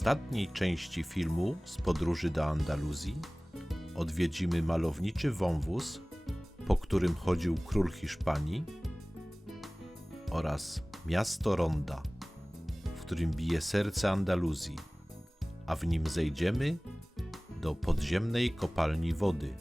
ostatniej części filmu z podróży do Andaluzji odwiedzimy malowniczy wąwóz, po którym chodził król Hiszpanii oraz miasto Ronda, w którym bije serce Andaluzji, a w nim zejdziemy do podziemnej kopalni wody.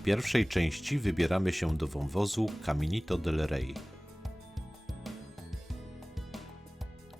W pierwszej części wybieramy się do wąwozu Caminito del Rey.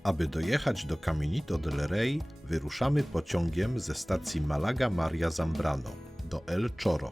Aby dojechać do Caminito del Rey, wyruszamy pociągiem ze stacji Malaga Maria Zambrano do El Choro.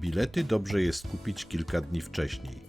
Bilety dobrze jest kupić kilka dni wcześniej.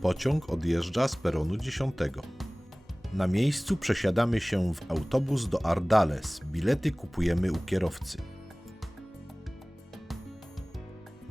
Pociąg odjeżdża z peronu 10. Na miejscu przesiadamy się w autobus do Ardales. Bilety kupujemy u kierowcy.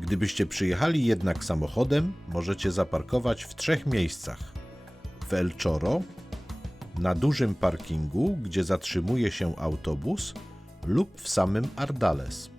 Gdybyście przyjechali jednak samochodem, możecie zaparkować w trzech miejscach: w El Choro, na dużym parkingu, gdzie zatrzymuje się autobus, lub w samym Ardales.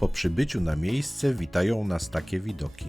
Po przybyciu na miejsce witają nas takie widoki.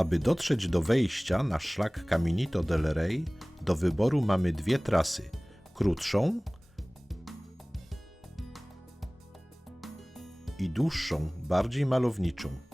Aby dotrzeć do wejścia na szlak Caminito del Rey, do wyboru mamy dwie trasy: krótszą i dłuższą, bardziej malowniczą.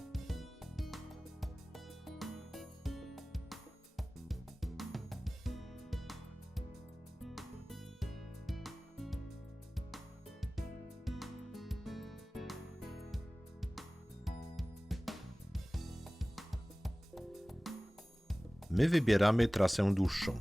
My wybieramy trasę dłuższą.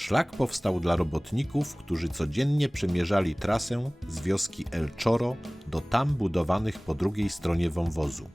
Szlak powstał dla robotników, którzy codziennie przemierzali trasę z wioski El Choro do tam budowanych po drugiej stronie wąwozu.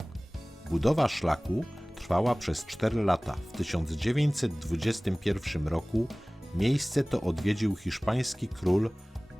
Budowa szlaku trwała przez 4 lata. W 1921 roku miejsce to odwiedził hiszpański król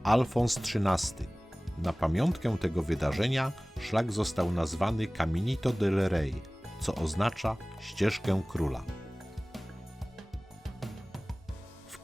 Alfons XIII. Na pamiątkę tego wydarzenia szlak został nazwany Caminito del Rey, co oznacza ścieżkę króla.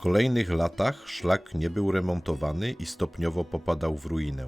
Kolejnych latach szlak nie był remontowany i stopniowo popadał w ruinę.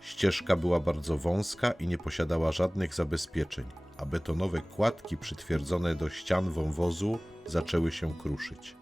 Ścieżka była bardzo wąska i nie posiadała żadnych zabezpieczeń, a betonowe kładki przytwierdzone do ścian wąwozu zaczęły się kruszyć.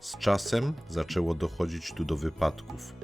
Z czasem zaczęło dochodzić tu do wypadków,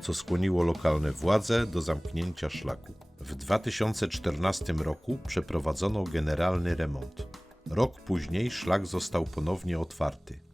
co skłoniło lokalne władze do zamknięcia szlaku. W 2014 roku przeprowadzono generalny remont. Rok później szlak został ponownie otwarty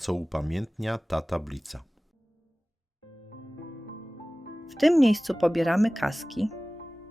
co upamiętnia ta tablica. W tym miejscu pobieramy kaski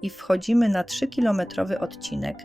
i wchodzimy na 3-kilometrowy odcinek,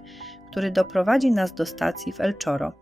który doprowadzi nas do stacji w El Choro.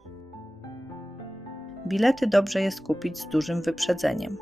Bilety dobrze jest kupić z dużym wyprzedzeniem.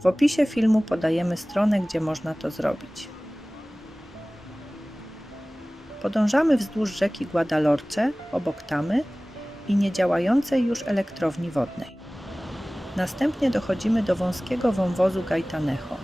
W opisie filmu podajemy stronę, gdzie można to zrobić. Podążamy wzdłuż rzeki Guadalhorce, obok Tamy i niedziałającej już elektrowni wodnej. Następnie dochodzimy do wąskiego wąwozu Gaitanejo.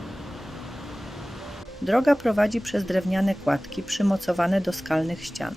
Droga prowadzi przez drewniane kładki przymocowane do skalnych ścian.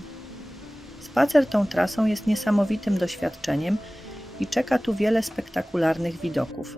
Spacer tą trasą jest niesamowitym doświadczeniem i czeka tu wiele spektakularnych widoków.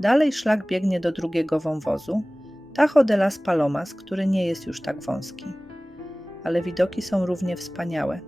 Dalej szlak biegnie do drugiego wąwozu, Tajo de las Palomas, który nie jest już tak wąski. Ale widoki są równie wspaniałe.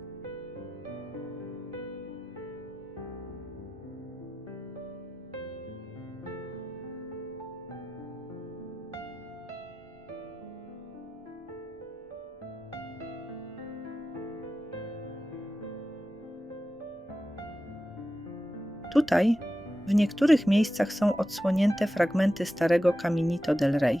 Tutaj w niektórych miejscach są odsłonięte fragmenty starego Caminito del Rey,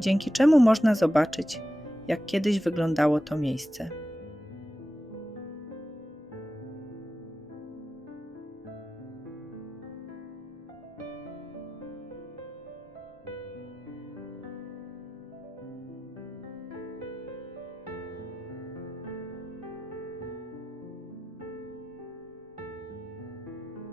dzięki czemu można zobaczyć, jak kiedyś wyglądało to miejsce.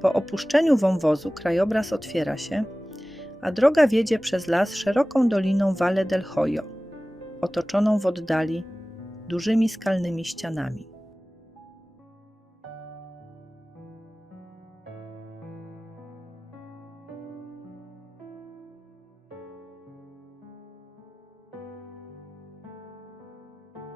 Po opuszczeniu wąwozu krajobraz otwiera się, a droga wiedzie przez las szeroką doliną Valle del Hoyo, otoczoną w oddali dużymi skalnymi ścianami.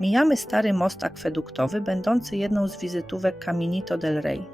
Mijamy stary most akweduktowy, będący jedną z wizytówek Caminito del Rey.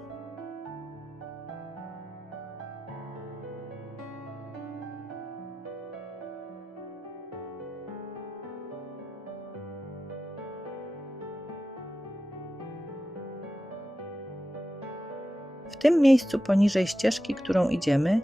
W tym miejscu poniżej ścieżki, którą idziemy,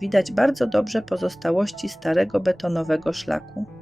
widać bardzo dobrze pozostałości starego betonowego szlaku.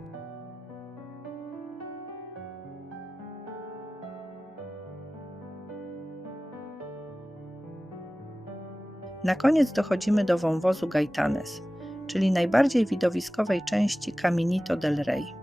Na koniec dochodzimy do wąwozu Gaitanes, czyli najbardziej widowiskowej części Caminito del Rey.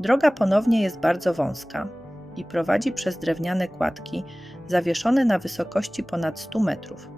Droga ponownie jest bardzo wąska i prowadzi przez drewniane kładki zawieszone na wysokości ponad 100 metrów.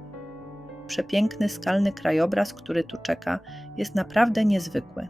Przepiękny skalny krajobraz, który tu czeka, jest naprawdę niezwykły.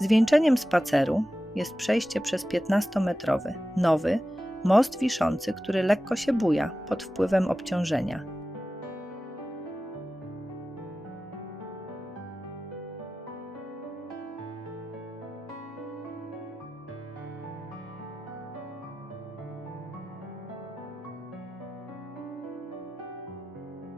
Zwieńczeniem spaceru jest przejście przez 15-metrowy, nowy, most wiszący, który lekko się buja pod wpływem obciążenia.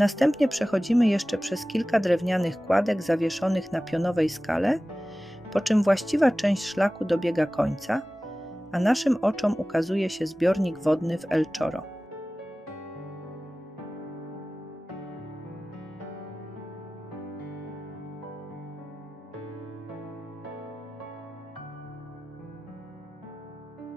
Następnie przechodzimy jeszcze przez kilka drewnianych kładek zawieszonych na pionowej skale, po czym właściwa część szlaku dobiega końca, a naszym oczom ukazuje się zbiornik wodny w El Choro.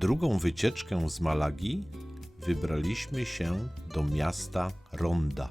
Drugą wycieczkę z Malagi wybraliśmy się do miasta Ronda.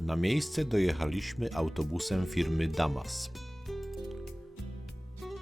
Na miejsce dojechaliśmy autobusem firmy Damas.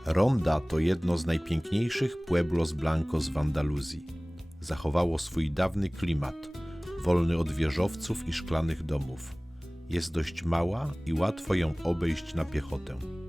Ronda to jedno z najpiękniejszych Pueblos Blancos w Andaluzji. Zachowało swój dawny klimat, wolny od wieżowców i szklanych domów. Jest dość mała i łatwo ją obejść na piechotę.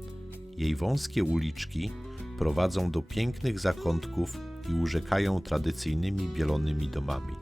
Jej wąskie uliczki prowadzą do pięknych zakątków i urzekają tradycyjnymi bielonymi domami.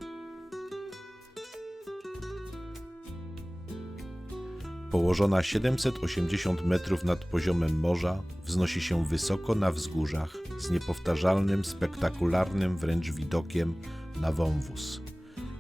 Położona 780 metrów nad poziomem morza, wznosi się wysoko na wzgórzach z niepowtarzalnym, spektakularnym wręcz widokiem na wąwóz.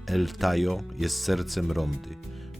El Tajo jest sercem rondy,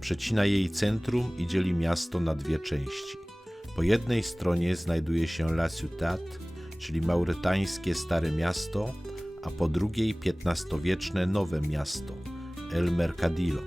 przecina jej centrum i dzieli miasto na dwie części. Po jednej stronie znajduje się La Ciutat, czyli mauretańskie Stare Miasto, a po drugiej XV-wieczne Nowe Miasto, El Mercadillo.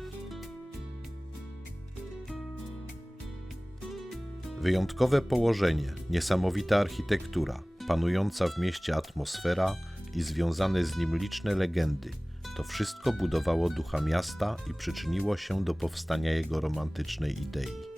Wyjątkowe położenie, niesamowita architektura, panująca w mieście atmosfera i związane z nim liczne legendy to wszystko budowało ducha miasta i przyczyniło się do powstania jego romantycznej idei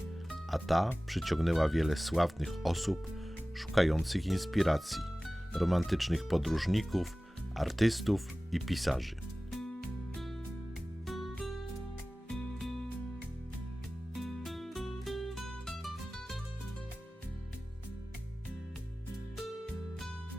a ta przyciągnęła wiele sławnych osób szukających inspiracji, romantycznych podróżników, artystów i pisarzy.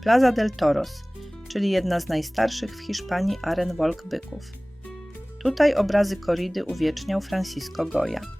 Plaza del Toros, czyli jedna z najstarszych w Hiszpanii aren walk byków. Tutaj obrazy koridy uwieczniał Francisco Goya.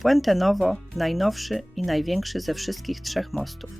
Puente Novo, najnowszy i największy ze wszystkich trzech mostów.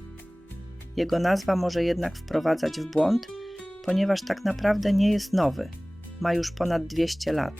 Jego nazwa może jednak wprowadzać w błąd, ponieważ tak naprawdę nie jest nowy, ma już ponad 200 lat.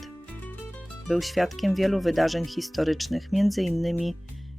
Był świadkiem wielu wydarzeń historycznych, m.in.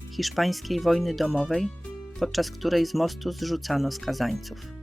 hiszpańskiej wojny domowej, podczas której z mostu zrzucano skazańców.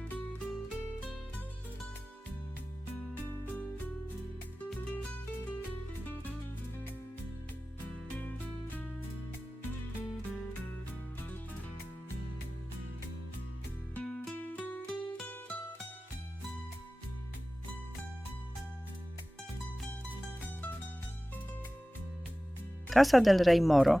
Casa del Rey Moro,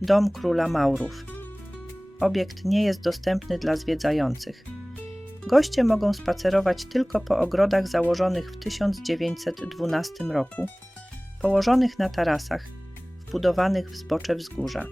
dom króla Maurów. Obiekt nie jest dostępny dla zwiedzających. Goście mogą spacerować tylko po ogrodach założonych w 1912 roku, położonych na tarasach, wbudowanych w zbocze wzgórza.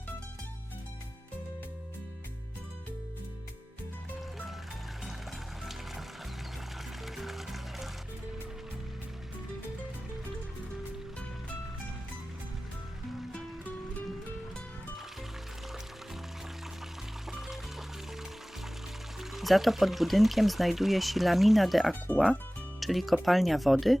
Za to pod budynkiem znajduje się Lamina de Aqua, czyli kopalnia wody,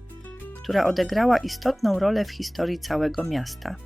która odegrała istotną rolę w historii całego miasta.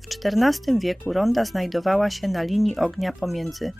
W XIV wieku ronda znajdowała się na linii ognia pomiędzy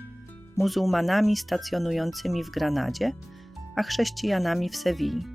muzułmanami stacjonującymi w Granadzie, a chrześcijanami w Sewilli.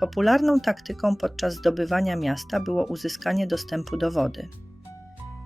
Popularną taktyką podczas zdobywania miasta było uzyskanie dostępu do wody.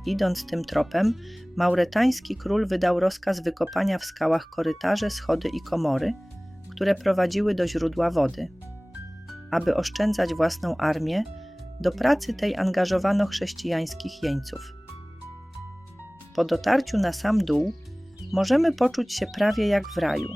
Idąc tym tropem, mauretański król wydał rozkaz wykopania w skałach korytarze, schody i komory, które prowadziły do źródła wody. Aby oszczędzać własną armię, do pracy tej angażowano chrześcijańskich jeńców. Po dotarciu na sam dół możemy poczuć się prawie jak w raju.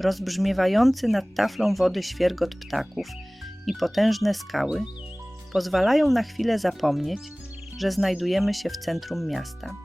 Rozbrzmiewający nad taflą wody świergot ptaków i potężne skały pozwalają na chwilę zapomnieć, że znajdujemy się w centrum miasta.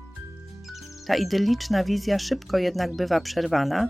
Ta idylliczna wizja szybko jednak bywa przerwana,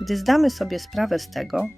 gdy zdamy sobie sprawę z tego,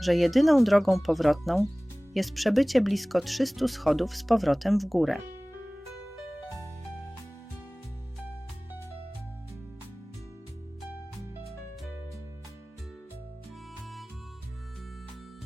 że jedyną drogą powrotną jest przebycie blisko 300 schodów z powrotem w górę.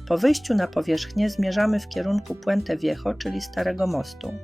Po wyjściu na powierzchnię zmierzamy w kierunku Puente Viejo, czyli Starego Mostu.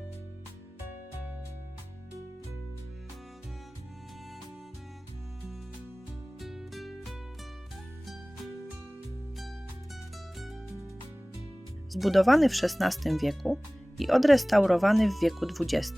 Zbudowany w XVI wieku i odrestaurowany w wieku XX.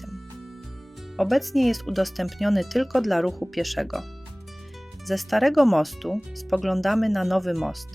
Obecnie jest udostępniony tylko dla ruchu pieszego. Ze Starego Mostu spoglądamy na Nowy Most,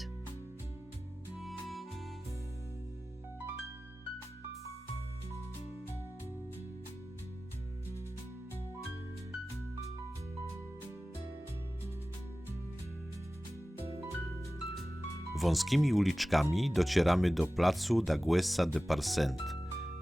Wąskimi uliczkami docieramy do placu Daguesa de Parcent,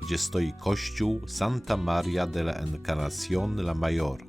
gdzie stoi kościół Santa Maria de la Encarnación la Mayor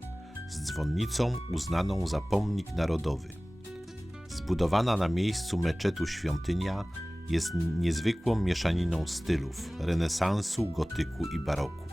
z dzwonnicą uznaną za pomnik narodowy. Zbudowana na miejscu meczetu świątynia jest niezwykłą mieszaniną stylów renesansu, gotyku i baroku.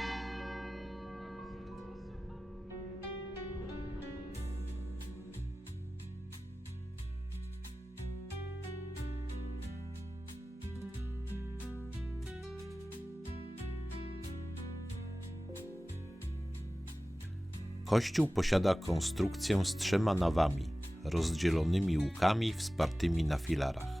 Kościół posiada konstrukcję z trzema nawami, rozdzielonymi łukami wspartymi na filarach.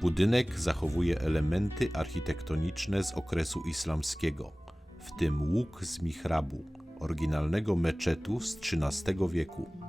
Budynek zachowuje elementy architektoniczne z okresu islamskiego, w tym łuk z mihrabu, oryginalnego meczetu z XIII wieku.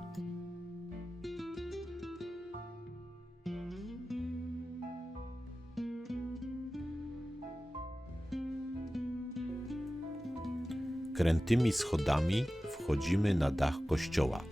Krętymi schodami wchodzimy na dach kościoła,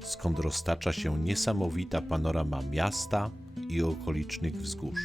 skąd roztacza się niesamowita panorama miasta i okolicznych wzgórz.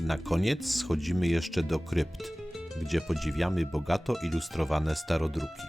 Na koniec schodzimy jeszcze do krypt, gdzie podziwiamy bogato ilustrowane starodruki.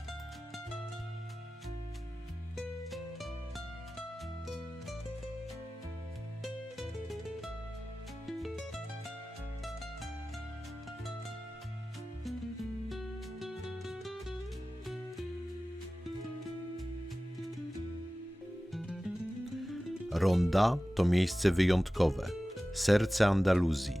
Ronda to miejsce wyjątkowe, serce Andaluzji.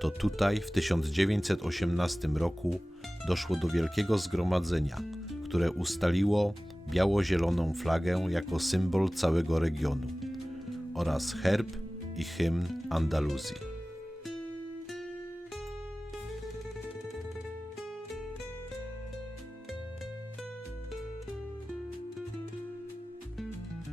To tutaj w 1918 roku doszło do wielkiego zgromadzenia, które ustaliło biało-zieloną flagę jako symbol całego regionu oraz herb i hymn Andaluzji.